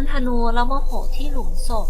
นธนูแล้วมาโผล่ที่หลุมศพ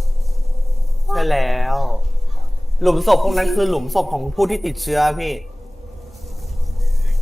ใช่แล้ว หลุมศพพวกนั้นคือหลุมศพของผู้ที่ติดเชื้อพี่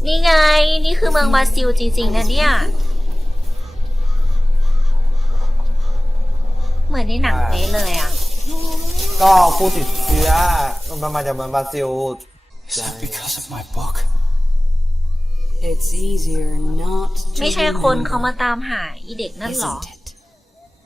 นี่ไง นี่คือเมืองบราซิลจริง ๆ นะเนี่ย เหมือนในหนังอ่าเป๊ะเลยอะ ก็ผู้ติดเชื้อมันมาจากเมืองบราซิล Is that because of my book? It's easier not to ไม่ใช่คนเขา remember, มาตามหาอีเด็กนั่นเหรอ isn't it?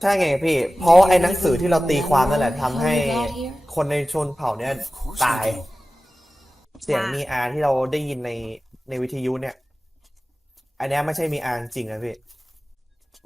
ใช่ไงพี่ เพราะไอ้หนังสือที่เราตีความนั่นแหละทำให้คนในชนเผ่าเนี้ย Of course ตาย I do. เสียงมีอาที่เราได้ยินในในวิทยุเนี่ย อันเนี้ยไม่ใช่มีอาจริงนะพี่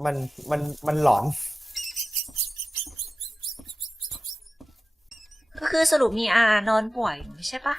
มันมันมันหลอน ก็คือสรุปมีอานอนป่วยอยู่ไม่ใช่ปะ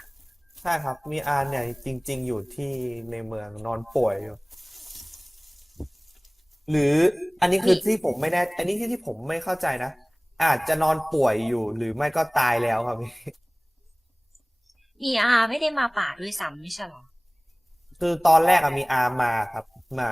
ใช่ครับ มีอาเนี่ยจริง ๆ อยู่ที่ในเมืองนอนป่วยอยู่ หรืออันนี้คือที่ผมไม่แน่อันนี้ที่ที่ผมไม่เข้าใจนะ อาจจะนอนป่วยอยู่หรือไม่ก็ตายแล้วครับพี่ มีอาไม่ได้มาป่าด้วยซ้ำไม่ใช่เหรอ คือตอนแรกอะมีอามาครับ มา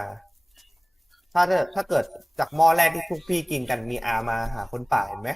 ถ้าเกิดถ้าเกิดจากหม้อแรกที่พวกพี่กินกันมีอามาหาคนป่าเห็นไหม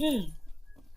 อืม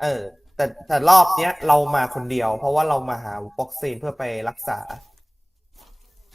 เออ แต่แต่รอบเนี้ยเรามาคนเดียว เพราะว่าเรามาหาวัคซีนเพื่อไปรักษา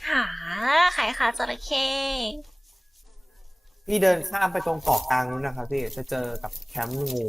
หาขายขาจระเข้ พี่เดินข้ามไปตรงเกาะกลางนู้นนะครับพี่จะเจอกับแคมป์งู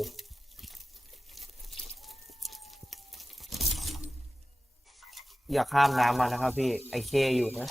อย่าข้ามน้ำมานะครับพี่ไอเคอยู่นะ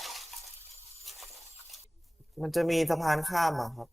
มันจะมีสะพานข้ามอะครับ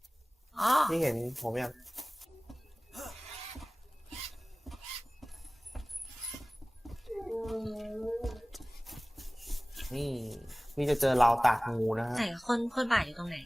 อ๋อที่เห็นผมยังนี่พี่จะเจอราวตากงูนะฮะไหนคนคนป่าอยู่ตรงไหน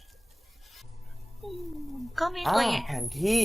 ก็ไม่อ้าตัววใหญ่แผนที่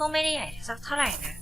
ก็ไม่ได้ใหญ่สักเท่าไหร่นะ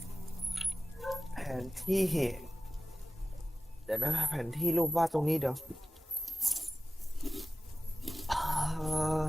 แผนที่เดี๋ยวนะ แผนที่รูปวาดตรงนี้เดี๋ยวอ่า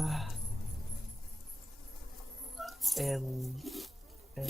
M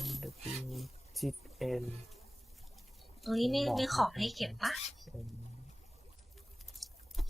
N W T N ตรงนี้มีบอกมีของให้เก็บปะ M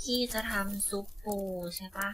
พี่จะทำซุปปูใช่ปะ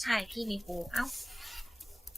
ใช่พี่มีปูเอ้า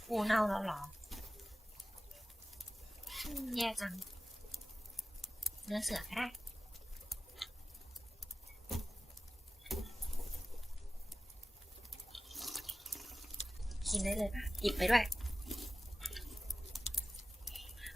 ปูเน่าแล้วเหรออืมแย่จัง เนื้อเสือก็ได้กินได้เลยปะหยิบไปด้วย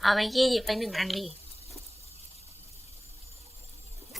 เอาไมกี้หยิบไปหนึ่งอันดิ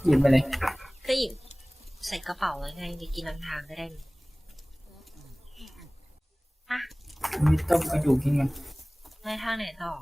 หยิบไปเลย ก็หยิบใส่กระเป๋าไว้ไงเดี๋ยวกินนำทางก็ได้นี่ มีต้มกระดูกกินกันไม่ทางไหนต่อ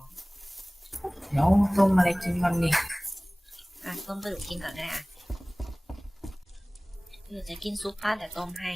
เดี๋ยวต้มอะไรกินกันนี่อะต้มกระดูกกินก่อนก็ได้อะเดี๋ยวจะกินซุปป้าแต่ต้มให้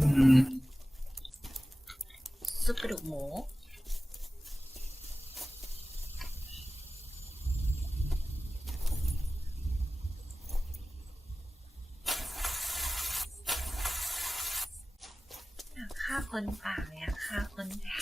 อืมซุปกระดูกหมู อยากฆ่าคนป่าอยากฆ่าคนป่า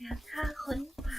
อยากฆ่าคนป่า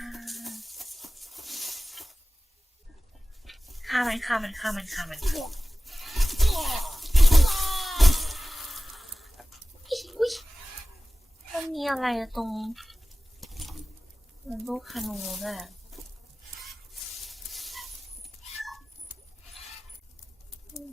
ฆ่ามันฆ่ามันฆ่ามันฆ่ามันอุ้ยมันมีอะไรตรงมันลูกคานูด้วยอะอืม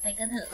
ไปกันเถอะ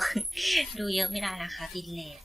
ดูเยอะไม่ได้นะคะดินเลด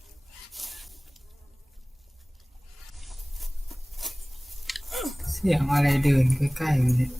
สียงอะไรเดินใกล้ๆอยู่เนี่ย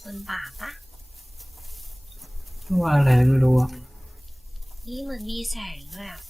คนป่าปะตัวอะไรไม่รู้อะนี่เหมือนมีแสงด้วยอะ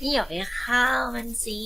นี่อย่าไปเข้าวมันสิ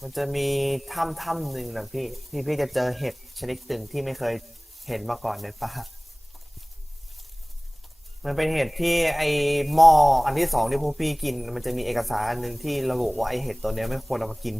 มันจะมีถ้ำถ้ำหนึ่งนะพี่ที่พี่จะเจอเห็ดชนิดหนึ่งที่ไม่เคยเห็นมาก่อนในป่า มันเป็นเห็ดที่ไอหม้ออันที่สองที่พวกพี่กิน มันจะมีเอกสารอันหนึ่งที่ระบุว่าไอเห็ดตัวเนี้ยไม่ควรเอามากิน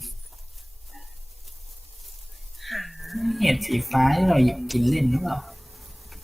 หาเห็ดสีฟ้าที่เราหยิบกินเล่นหรือเปล่า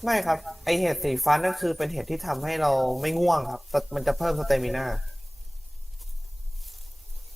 ไม่ครับ ไอเห็ดสีฟ้านั่นคือเป็นเห็ดที่ทำให้เราไม่ง่วงครับแต่มันจะเพิ่มสเตมินา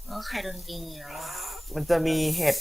เออใครโดนกินอีกแล้วอะมันจะมีเห็ด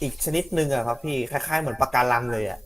อีกชนิดหนึ่งอะครับพี่คล้ายๆเหมือนปะการังเลยอะ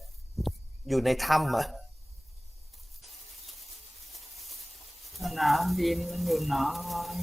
อยู่ในถ้ำอะ สนามบินมันอยู่น้อย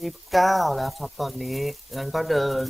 ยี่สิบเก้าแล้วครับตอนนี้งั้นก็เดิน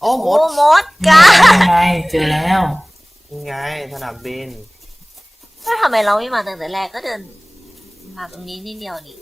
โอ้หมโอ้ดมดกายังไงเจอแล้วยังไงสนามบินแล้วทำไมเราไม่มาตั้งแต่แรกก็เดิน มาตรงนี้นิดเดียวนี่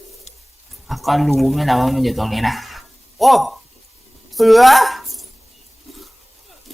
อะก็รู้ไหมล่ะว่ามันอยู่ตรงนี้นะโอ้ เสือ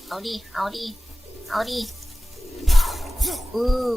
เอาดิเอาดิเอาดิอือ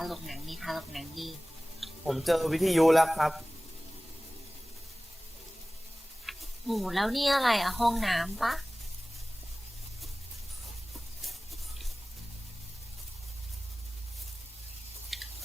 าลกหนังดีทาลกหนังดี ผมเจอวิทยุแล้วครับหมูแล้วนี่อะไรอะห้องน้ำปะ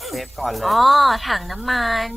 เซฟก่อนเลย อ๋อ ถังน้ำมัน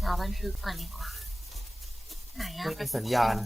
เราบันทึกก่อนดีกว่า ไหนอะไม่มีสัญญาณ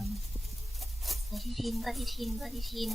ปฏิทินปฏิทินปฏิทิน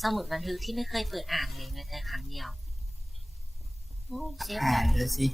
สมุดบันทึกที่ไม่เคยเปิดอ่านเลยแม้แต่ครั้งเดียวโอ้เซฟอ่านดูสิ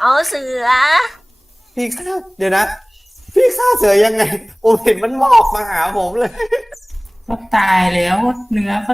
เอาเสือ พี่ฆ่าเดี๋ยวนะ พี่ฆ่าเสือยังไงผมเห็นมันมอบมาหาผมเลยก็ตายแล้วเนื้อก็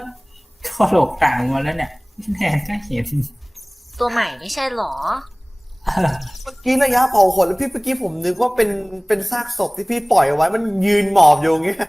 ถลกต่างหมดแล้วเนี่ยแทนก็เห็นตัวใหม่ไม่ใช่หรอ เมื่อกี้ระยะเผาขนแล้วพี่เมื่อกี้ผมนึกว่าเป็นเป็นซากศพที่พี่ปล่อยเอาไว้มันยืนหมอบอยู่อย่างเงี้ย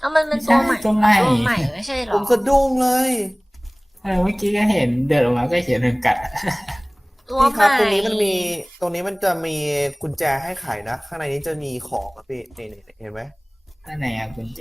เอามันเป็นตัวใหม่ตัวใหม่ ตัวใหม่ไม่ใช่หรผอมสะดุ้งเลย เออเมื่อกี้ก็เห็นเดินออกมาก็เห็นเป็นกัดตัวพี่ใหครับม่ตรงนี้มันมีตรงนี้มันจะมีกุญแจให้ไขนะ ข้างในนี้จะมีของครับพี่นี่นี่เห็นไหมท่านไหนอะกุญแจ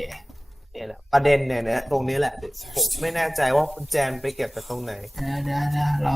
เนี่ยแหละประเด็นเนี่ยเนี่ยตรงนี้แหละเดี๋ยวผมไม่แน่ใจว่ากุญแจมันไปเก็บจากตรงไหน เดี๋ยวเดี๋ยวเดี๋ยวเรา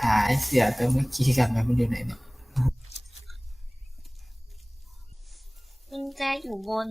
หาไอ้เสียตัวเมื่อกี้กันไหมมันอยู่ไหนเนี่ยกุญแจอยู่บน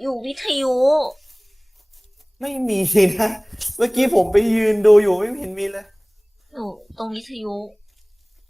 อยู่วิทยุ ไม่มีนะ เมื่อกี้ผมไปยืนดูอยู่ไม่เห็นมีเลยอยู่ตรงวิทยุ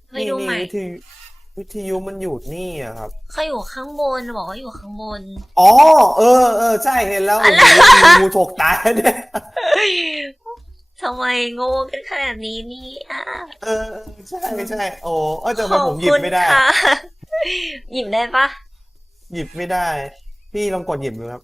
ไปนี่ดูนี่ใหม่วิทยุวิทยุมันอยู่นี่อะครับ เขาอยู่ข้างบนบอกว่าอยู่ข้างบน อ๋อ เออเออใช่เห็นแล้วโอ้โหงูฉกตายเนี่ย ทำไมโง่กันขนาดนี้เนี่ยเออเออใช่ใช่โอ้เออแต่ทำไมผมหยิบไม่ได้ขอบคุณค่ะ หยิบได้ปะ หยิบไม่ได้ พี่ลองกดหยิบดูครับ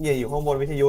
เหย่อยู่ข้างบนวิทยุ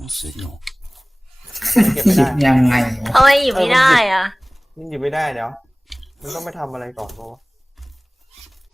No signal. เก็บไม่หยิได้บยังไงวะทำไมหยิบไม่ได้อะมันหยิบไม่ได้เดี๋ยวมันต้องไปทำอะไรก่อนเพราะว่า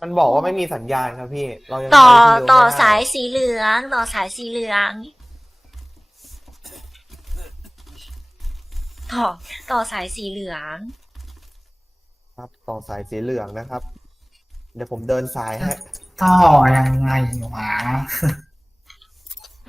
มันบอกว่าไม่มีสัญญาณครับพี่ เรายังต่อใช้วิทยุต่อไม่ได้สายสีเหลือง ต่อสายสีเหลืองต่อต่อสายสีเหลือง ครับ ต่อสายสีเหลืองนะครับ เดี๋ยวผมเดินสายให้ ต่อยังไงวะ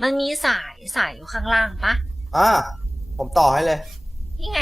มันมีสายสายอยู่ข้างล่างปะอ่าผมต่อให้เลย นี่ไง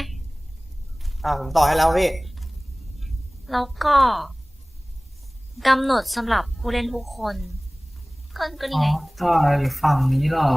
อ่าผมต่อให้แล้วพี่ แล้วก็กำหนดสำหรับผู้เล่นทุกคนก็ก็อ๋นี่อไงต่ออยู่ฝั่งนี้เหรอ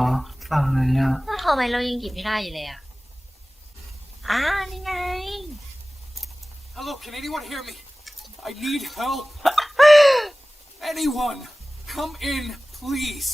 ฝั่งไหนอะแล้วทำไมเรายังหยิบไม่ได้อยู่เลยอะอ่านี่ไง Hello, can anyone hear me? I need help. Anyone, come in, please.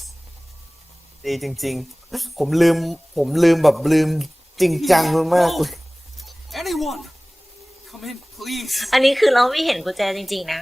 ดีจริง ๆ ผมลืม ผมลืมแบบลืมจริงจังมากๆเลย Anyone, come in, please. อันนี้คือเราไม่เห็นกุญแจจริง ๆ นะ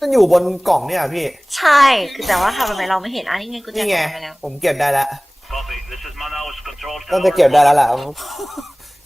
มันอยู่บนกล่องเนี่ยพี่ ใช่คือแต่ว่าทำไมเราไม่เห็นอันนี้ไงกุญแจนี่ไงหายไปแล้ว ผมเก็บได้แล้ว Copy. This is Manaus Control ก็ Tower. จะเก็บได้แล้วแหละ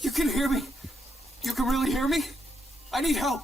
You can hear me. You can really hear me. I need help.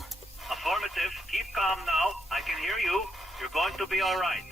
Affirmative. Keep calm now. I can hear you. You're going to be all right.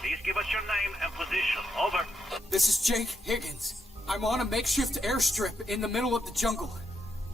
Please give us your name and position. Over. This is Jake Higgins. I'm on a makeshift airstrip in the middle of the jungle.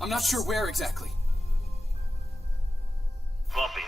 I'm not sure where exactly. Copy.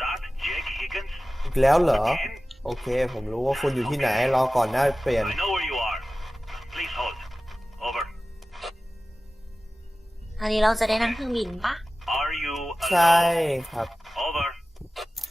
That Jake Higgins? อีกแล้วเหรอ Again? โอเค ผมรู้ว่าคุณอยู่ที่ไหน รอก่อนหน้าเปลี่ยน I know where you are. Please hold. Over. อันนี้เราจะได้นั่งเครื่องบินปะ Are you ใช่ alone? ครับ Over.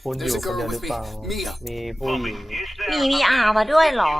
คุณอยู่คนเดียวหรือเปล่า Mia มีผู้หญิง Copy. Is there มีมีอามาด้วยเหรอ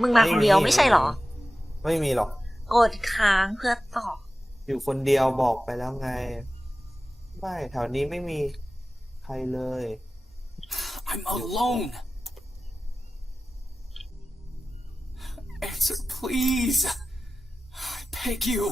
มึงมาคนเดียวไม่ใช่เหรอ ไม่มีหรอกกดค้างเพื่อตอบ อยู่คนเดียวบอกไปแล้วไง ไม่แถวนี้ไม่มีใครเลย I'm alone. Answer, please. I beg you.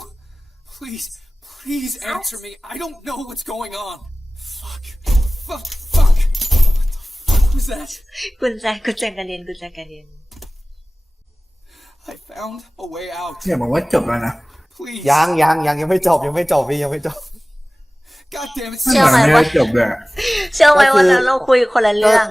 Please, please answer me. I don't know what's going on. Fuck. Fuck. Fuck. What the fuck was that? กุญแจกุญแจกระเด็นกุญแจกระเด็น I found a way out. อย่าบอกว่าจบแล้วนะ Please. ยังยังยังยังไม่จบยังไม่จบพี่ยังไม่จบ God damn it. มันเชื่เหอมือนไหมไม่ว่าได้จบเลยอะเชื่อไหมก็คือวันนั้นเราคุยคนละเรื่อง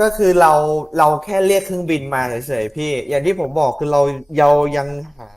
ก็คือเราเราแค่เรียกเครื่องบินมาเฉยๆพี่ อย่างที่ผมบอกคือเราเรายังหา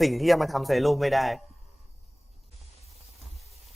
สิ่งที่จะมาทำเซรุ่มไม่ได้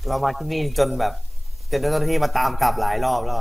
เรามาที่นี่จนแบบจนเจ้าหน้าที่มาตามกลับหลายรอบแล้ว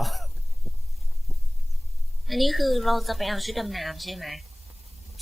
อันนี้คือเราจะไปเอาชุดดำน้ำใช่ไหม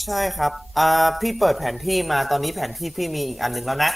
ใช่ครับ อ่า พี่เปิดแผนที่มาตอนนี้แผนที่พี่มีอีกอันหนึ่งแล้วนะ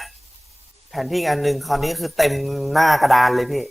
แผนที่อีกอันหนึ่งคราวนี้คือเต็มหน้ากระดานเลยพี่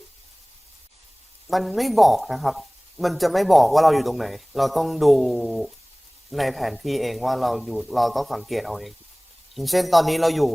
มันไม่บอกนะครับ มันจะไม่บอกว่าเราอยู่ตรงไหน เราต้องดูในแผนที่เองว่าเราอยู่ เราต้องสังเกตเอาเองอย่างเช่นตอนนี้เราอยู่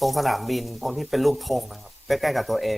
ตรงสนามบินตรงที่เป็นรูปธงนะครับ ใกล้ๆกับตัวเอ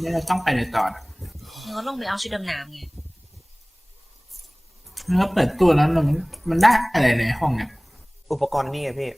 นี่เราต้องไปในต่อนะเราก็ต้องไปเอาชุดดำน้ำไง แล้วเปิดตู้แล้วมันมันได้อะไรในห้องเนี่ยอุปกรณ์นี่ไงพี่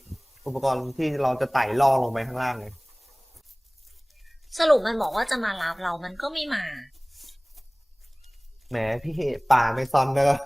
อุปกรณ์ที่เราจะไต่ล่อลงไปข้างล่างไงสรุปมันบอกว่าจะมารับเรามันก็ไม่มาแหมพี่ป่าไม่ซอนเนอะ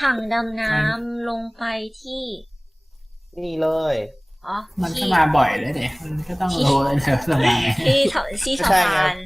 ถังดำน้ำลงไปที่ นี่เลย อ๋อมันก็ที่มาบ่อยแล้วเนี่ยมันก็ต้องรู้เลยเถอะสบายที่ถที่สะใช่พาไงน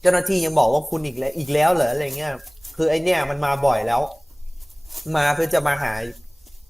เจ้าหน้าที่ยังบอกว่าคุณอีกแล้วอีกแล้วเหรออะไรเงี้ย คือไอเนี่ยมันมาบ่อยแล้ว มาเพื่อจะมาหา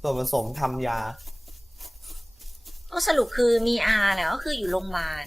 ส่วนผสมทำยา ก็สรุปคือมีอาแล้วก็คืออยู่โรงพยาบาล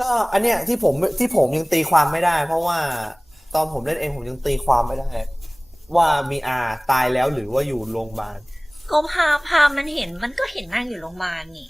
ก็อันเนี้ยที่ผมที่ผมยังตีความไม่ได้ เพราะว่าตอนผมเล่นเองผมยังตีความไม่ได้ ว่ามีอาตายแล้วหรือว่าอยู่โรงพยาบาลก็ภาพภาพมันเห็นมันก็เห็นนั่งอยู่โรงพยาบาลนี่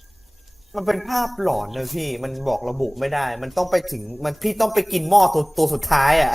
มันเป็นภาพหลอนเลยพี่มันบอกระบุไม่ได้ มันต้องไปถึงมันพี่ต้องไปกินหม้อตัวตัวสุดท้ายอะ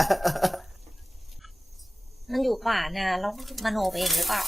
มันอยู่ป่านานแล้วมโนไปเองหรือเปล่า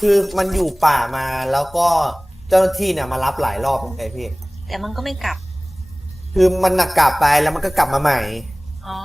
คือมันอยู่ป่ามาแล้วก็เจ้าหน้าที่เนี่ยมารับหลายรอบไงพี่ แต่มันก็ไม่กลับ คือมันหนักกลับไปแล้วมันก็กลับมาใหม่ อ๋อ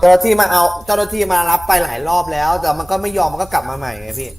เจ้าหน้าที่มาเอาเจ้าหน้าที่มารับไปหลายรอบแล้ว แต่มันก็ไม่ยอมมันก็กลับมาใหม่ไงพี่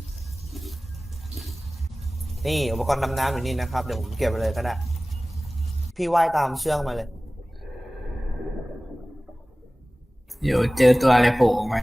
นี่อุปกรณ์ดำน้ำอยู่นี่นะครับเดี๋ยวผมเก็บไปเลยก็ได้ พี่ว่ายตามเชือกมาเลย เดี๋ยวเจอตัวอะไรโผล่ออกมา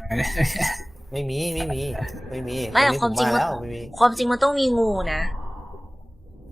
ไม่มีไม่มี ไม่มีไม่หรอกตความจริงผมันแล้วไม่มีความจริงมันต้องมีงูนะ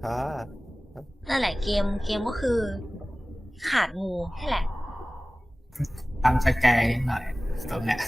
อ่านั่นแหละเกมเกมก็คือ ขาดงูนี่แหละตามสกายนิดหน่อยตรงเนี้ย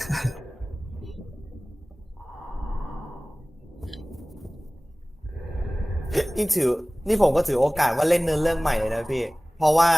นี่ถือ นี่ผมก็ถือโอกาสว่าเล่นเนื้อเรื่องใหม่เลยนะพี่ เพราะว่า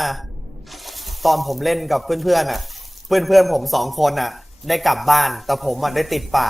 ตอนผมเล่นกับเพื่อนๆอะ เพื่อนๆผมสองคนอะ ได้กลับบ้าน แต่ผมอะได้ติดป่า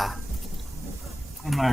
เข้ามา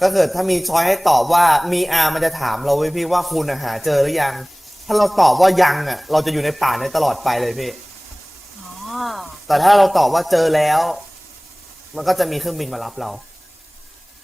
ก็เกิดถ้ามีช้อยให้ตอบว่ามีอามันจะถามเราไว้ยพี่ว่าคุณอะหาเจอหรือยัง ถ้าเราตอบว่ายังอะ เราจะอยู่ในป่าในตลอดไปเลยพี่ อ๋อ แต่ถ้าเราตอบว่าเจอแล้ว มันก็จะมีเครื่องบินมารับเรา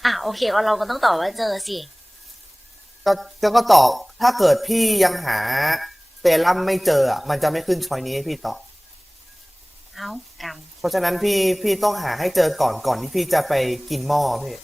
อะโอเคก็เราก็ต้องตอบว่าเจอสิ ก็ก็ก็ตอบถ้าเกิดพี่ยังหาเซรั่มไม่เจออะมันจะไม่ขึ้นช้อยนี้ให้พี่ตอบ เอ้ากรรมเพราะฉะนั้นพี่พี่ต้องหาให้เจอก่อนก่อนที่พี่จะไปกินหม้อพี่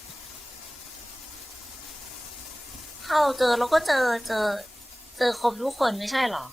ถ้าเราเจอเราก็เจอเจอ เจอครบทุกคนไม่ใช่เหรอ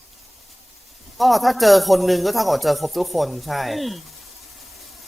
ก็ถ้าเจอคนนึงก็เท่ากับเจอครบทุกคนใช่ อืม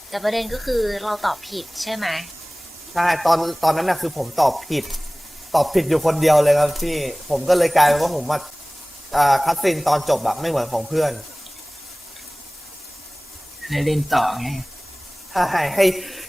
แต่ประเด็นก็คือเราตอบผิดใช่ไหมใช่ตอนตอนนั้นนะคือผมตอบผิด ตอบผิดอยู่คนเดียวเลยครับพี่ ผมก็เลยกลายเป็นว่าผมมาอ่าคัดซีนตอนจบแบบไม่เหมือนของเพื่อน ได้เล่นต่อไงใช่ให้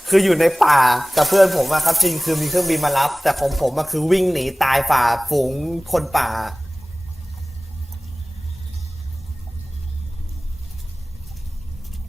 คืออยู่ในป่าแต่เพื่อนผมอะครับ จริงคือมีเครื่องบินมารับ แต่ของผมอะคือวิ่งหนีตายฝ่าฝูงคนป่า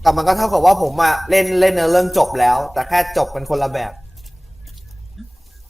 แต่มันก็เท่ากับว่าผมอะเล่นเล่นเนื้อเรื่องจบแล้ว แต่แค่จบเป็นคนละแบบ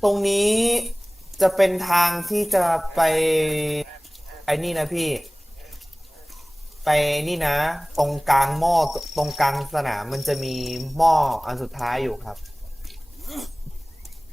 ตรงนี้จะเป็นทางที่จะไป ไอ้นี่นะพี่ ไปนี่นะ ตรงกลางหม้อตรงกลางสนามมันจะมีหม้ออันสุดท้ายอยู่ครับ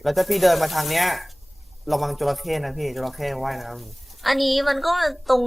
แล้วถ้าพี่เดินมาทางเนี้ยระวังจระเข้นะพี่จระเข้ว่ายน้ำอันนี้มันก็ตรง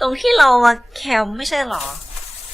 ตรงที่เรามาแคมป์ไม่ใช่เหรอ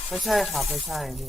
ไม่ใช่ครับไม่ใช่พี่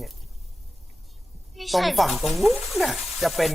ไม่ตรงใช่ฝั่งตรงนู้นน่ะ จะเป็น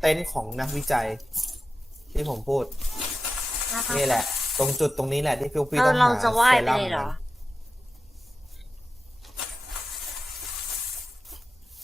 เต็นท์ของนักวิจัย ที่ผมพูดนี่แหละ ตรงจุดตรงนี้แหละที่พี่พี่เราต้องหาเราจะว่ายไปซรั่มเลยเหรอกั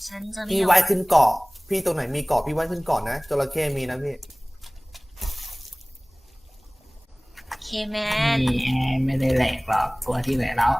ฉันจะไม่พี่ยอมว่ายขึ้นเกาะ พี่ตรงไหนมีเกาะพี่ว่ายขึ้นเกาะนะจระเข้มีนะพี่เคแมนนี่ไงไม่ได้แหลกหรอกตัวที่ไหนแล้ว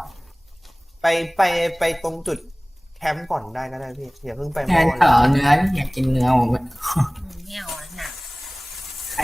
ไปไปไปตรงจุดแคมป์ก่อนได้ก็ได้พี่อย่าเพิ่งไปมงานอเผาเนื้ออยากกินเนื้อผมอืมไม่เอาอะหนักใคร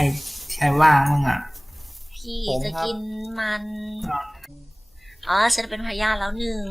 ใครว่างบ้างอะ พี่จะกินมันอ๋อฉันเป็นพยานแล้วหนึ่ง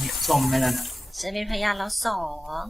เห็ดส้มไม่แล้วนะ ฉันเป็นพยานแล้วสอง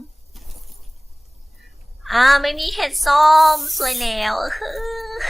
อ่าไม่มีเห็ดส้มสวยแล้ว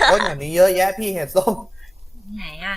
โอ้ยอย่างนี้เยอะแยะพี่เห็ดส้ม ไหนอะ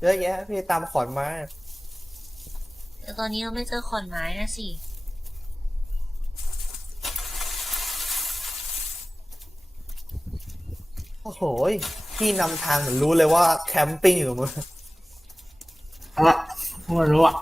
เยอะแยะ พี่ตามขอนไม้แต่ตอนนี้เราไม่เจอขอนไม้นะสิโอ้โหยพี่นำทางเหมือนรู้เลยว่าแคมปิ้งอยู่ตรงนู้นเพราะว่าไม่รู้อะ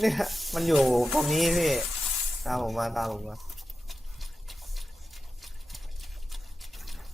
เนี่ย มันอยู่ตรงนี้พี่ ตามผมมาตามผมมา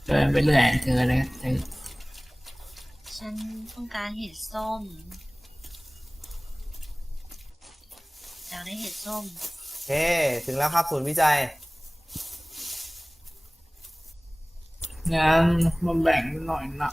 เดินไปเรื่อยเจอเลยเจอฉันต้องการเห็ดส้มอยากได้เห็ดส้ม เฮ้ถึงแล้วครับศูนย์วิจัยงั้นมาแบ่งหน่อยนะ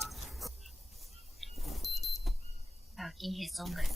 อยากกินเห็ดส้มเลย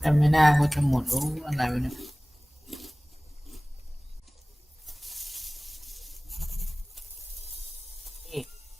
แต่ไม่น่าก็จะหมดรู้อะไรวะเนี่ย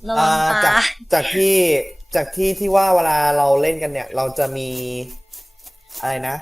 ระวัอ่างปจากลาจากที่จากที่ที่ว่าเวลาเราเล่นกันเนี่ย เราจะมีอะไรนะ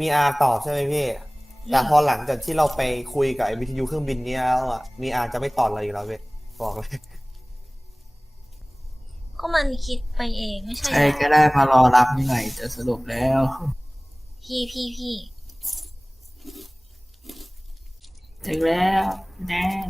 มีอาตอบใช่ไหมพี่ แต่พอหลังจากที่เราไปคุยกับไอ้วิทยุเครื่องบินเนี้ยแล้วอะมีอาจะไม่ตอบเราอีกแล้วเว้ยบอกเลย ก็มันคิดไปเองไม่ใช่ใครเหรก็อได้มารอรับหน่อยจะสรุปแล้ว พี่พี่พี่ถึงแล้วแดน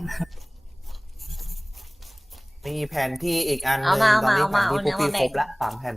มีแผนที่อีกอันหนึเอางมาตอนนี้เอาแผมานที่พวกเอาพี่เนื้อมาครบแบ่งละสามแผ่น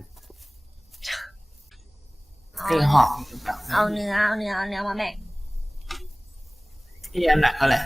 เครื่องหอกอยู่แบบเอาเนื้อเอาเนื้อเอาเนื้อมาแบ่งที่อันหนักเท่าไหร่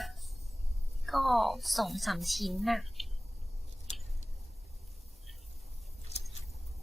ก็สองสามชิ้นน่ะ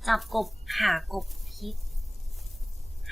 จับกบหากบพิษ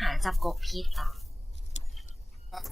หาจับกบพิษเหรอ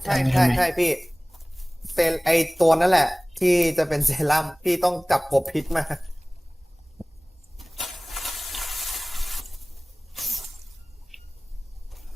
ใช่ใช่ใช่พี่เซลไอตัวนั่นแหละ ที่จะเป็นเซรั่มพี่ต้องจับกบพิษมา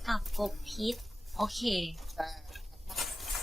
จับกบพิษ โอเค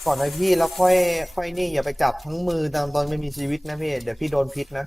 ก่อนไว้พี่แล้วค่อย ค่อยนี่อย่าไปจับทั้งมือตอนตอนไม่มีชีวิตนะพี่ เดี๋ยวพี่โดนพิษนะ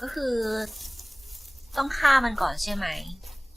ก็คือ ต้องฆ่ามันก่อนใช่ไหม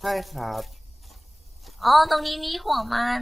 ใช่ครับ อ๋อ ตรงนี้นี่หัวมัน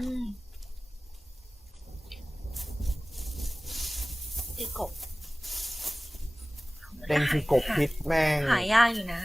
คือกบเป็นคือกบพิษแม่ง หายากอยู่นะ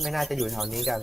ไม่น่าจะอยู่แถวนี้กัน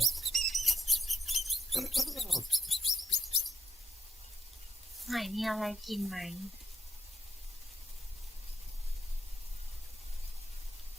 ไหนมีอะไรกินไหม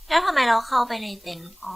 แล้วทำไมเราเข้าไปในเต็นท์อ๋อ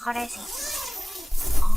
เข้าได้สิอ๋อ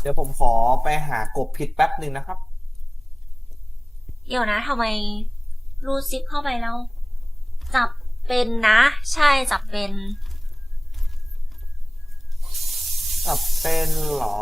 เดี๋ยวผมขอไปหากบพิษแป๊บหนึ่งนะครับ เดี๋ยวนะทำไมรูดซิปเข้าไปแล้ว จับเป็นนะ ใช่จับเป็นจับเป็นเหรอ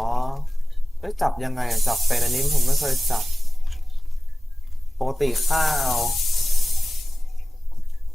เอ้ยจับยังไงอะจับเป็นอันนี้ผมไม่เคยจับ ปกติข้าว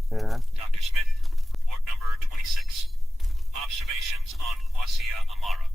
เดี๋ยวนะ Dr. Smith, 6. Observations on Wasia amara.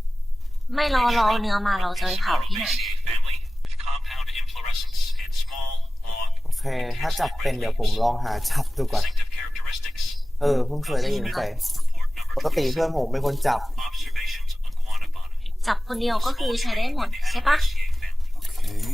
ไม่รอรอเนื้อมาเราจะไปเผาที่ไหน family with compound inflorescence and small, long, โอเค ถ้าจับเป็นเดี๋ยวผมลองหาจับดูก่อน distinctive characteristics. เออเพิ่งเคยได้ยินไป Report ป number กติเพื่อนผมเป็นคนจับ Observations on Guanabana. จับคนเดียวก็คือใช้ได้หมดใช่ปะ Wasia family. Okay.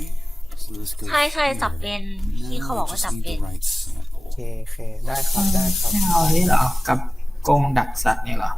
So let's go. ใช่ใช่จับเป็น here. ที่ Now เขา we บอกว่า just จับ need เป็น the right โอ sample. เคโอเค ได้ครับได้ครับ ไม่เอานี่เหรอ กับ กรงดักสัตว์นี่เหรอ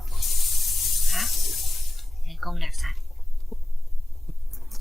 ฮะในกรงดักสัตว์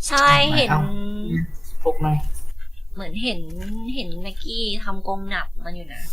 ใช่เห็นเอาพวกน้อยเหมือนเห็นเห็นแม็กกี้ทำกรงหนับมันอยู่นะ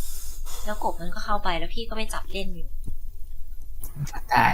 แล้วกบมันก็เข้าไปแล้วพี่ก็ไปจับเล่นอยู่ตาย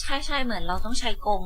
ใช่ใช่เหมือนเราต้องใช้กรง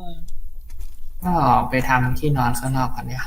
ก็ไปทำที่นอนข้างนอกกันเนี่ย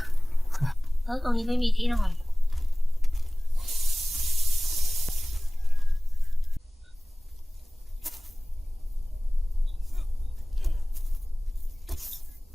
แล้วตรงนี้ไม่มีที่นอน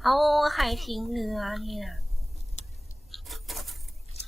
เอาใครทิ้งเนื้อเนี่ย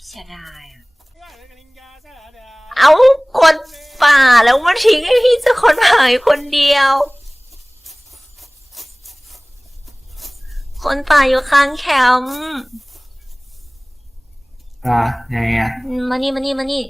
เสียดายอะเอาคนป่าแล้วมาทิ้งให้พี่เจะคนหายคนเดียว คนป่าอยู่ข้างแคมป์อ่าไงอะอืมมานี่มานี่มานี่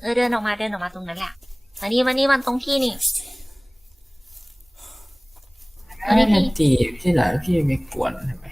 เออเดินออกมาเดินออกมาตรงนั้นแหละมานี่มานี่มันตรงที่นี่ อันนี้ไม่พี่ได้จีบที่ไหนพี่ไม่กวนใช่ไหม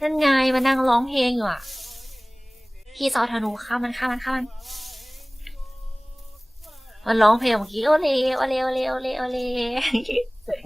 นั่นไงมานั่งร้องเพลงอยู่อะ พี่ซอธนูข้ามมันข้ามมันข้ามมัน มันร้องเพลงเมื่อกี้โอเลโอเลโอเลโอเลโอเล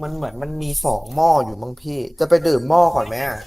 มันเหมือนมันมีสองหม้ออยู่มั้งพี่ จะไปดื่มหม้อก่อนไหมอะ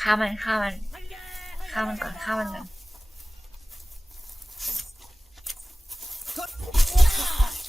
ข้ามมันข้ามมันข้ามมันก่อนข้ามมันก่อน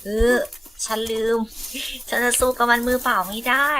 เออ ฉันลืม ฉันจะสู้กับมันมือเปล่าไม่ได้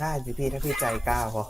ได้สิพี่ถ้าพี่ใจกล้าพอ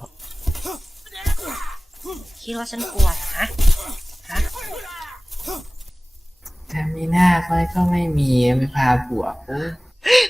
คิดว่าฉันกลัวเหรอฮะฮะแต่มีหน้าก็ก็ไม่มีไม่พาบวกโอ้ย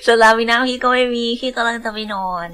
ส่วนลาวินาพี่ก็ไม่มีพี่กำลังจะไปนอน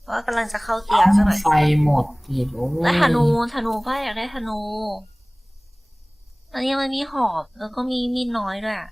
เพราะว่ากำลังจะเข้าเตียงซะหน่อยไฟหมดอีกโอ้ยแล้วธนูธนูป้าอยากได้ธนูต อนนี้มันมีหอบแล้วก็มีมีดน้อยด้วยอะ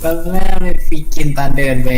แล้วแม่ไปฟีกินตอนเดินไป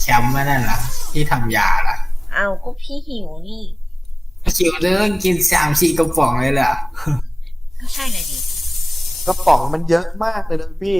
แคมป์มานั่นเหรอที่ทำยาล่ะเอาก็พี่หิวนี่ คิวเรื่องกินสามสี่กระป๋องเลยเหรอก็ใช่เลยดิกระป๋องมันเยอะมากเลยนะพี่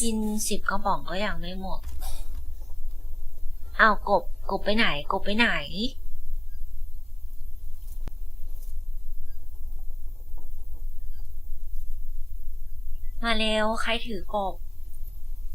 กินสิบกระป๋องก็ยังไม่หมดอ้าวกบกบไปไหน กบไปไหน มาเร็วใครถือกบ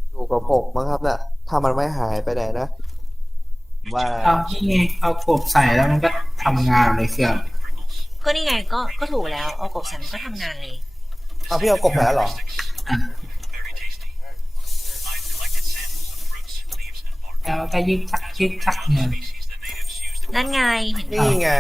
อยู่กับผมมั้งครับน่ะ ถ้ามันไม่หายไปไหนนะว่าเอาที่ไงเอากบใส่แล้วมันก็ทำงานเลยเครื่องก็นี่ไงก็ก็ถูกแล้วเอากบใส่มันก็ทำงานเลย เอาพี่เอากบไปแล้วเหรอแล้วก็ยึกชักยึกชักเงินนั่นไงเห็นนี่ไง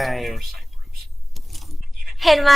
เห็นไหม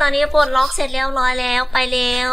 ตอนนี้ปลดล็อกเสร็จเรียบร้อยแล้วไปเร็ว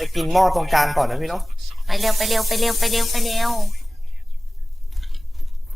ไปกินหม้อตรงกลางก่อนนะพี่เนาะไปเร็วไปเร็วไปเร็วไปเร็วไปเร็ว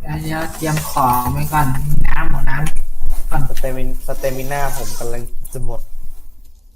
แล้วเดี๋ยวเตรียมของไว้ก่อนน้ำหมดน้ำก่อนสเตมินสเตมิน่าผมกำลังจะหมด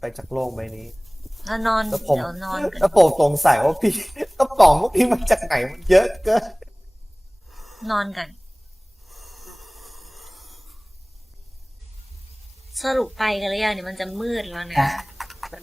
ไปจากโลกใบนี้ แล้วนอนแล้วผม เดี๋ยวนอนกันแล้วผมสงสัยว่าพี่กระป๋องพวกพี่มาจากไหนมันเยอะเกินนอนกัน สรุปไปกันหรือยังเนี่ยมันจะมืดแล้วนะ นะ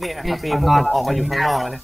นี่นะครับพี่พวกผมออกมาอยู่ข้างนอกแล้วเนี่ย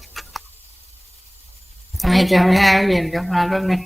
ทำไมจะไม่ให้เรียนจะมาแป๊บนึง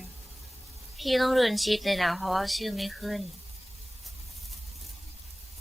พี่ต้องเดินชิดเลยนะ เพราะว่าชื่อไม่ขึ้น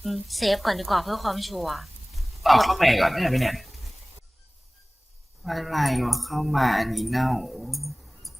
อืมเซฟก่อนดีกว่าเพื่อความชัวร์ต่อเข้าไปก่อนไม่ใช่ไปเนี่ยอะไรวะเข้ามาอันนี้เน่า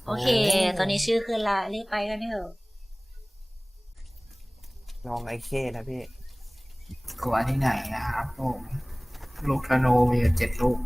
โอเค ตอนนี้ชื่อขึ้นละรีบไปกันเถอะลองไอเคนะพี่กลัวที่ไหนนะครับผม ลูกธนูมีอยู่เจ็ดลูก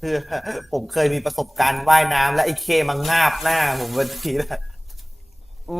คือผมเคยมีประสบการณ์ว่ายน้ำและไอเคมันงาบหน้า ผมวันทีละ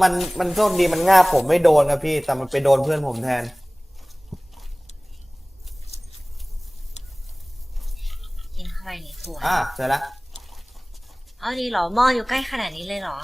มันมันโชคดีมันงาบผมไม่โดนนะพี่ แต่มันไปโดนเพื่อนผมแทนกินเข้าไปนี่สวยอะเจอละ เอาดีเหรอหม้ออยู่ใกล้ขนาดนี้เลยเหรอ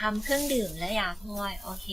ทำเครื่องดื่มและยาถ้วย โอเค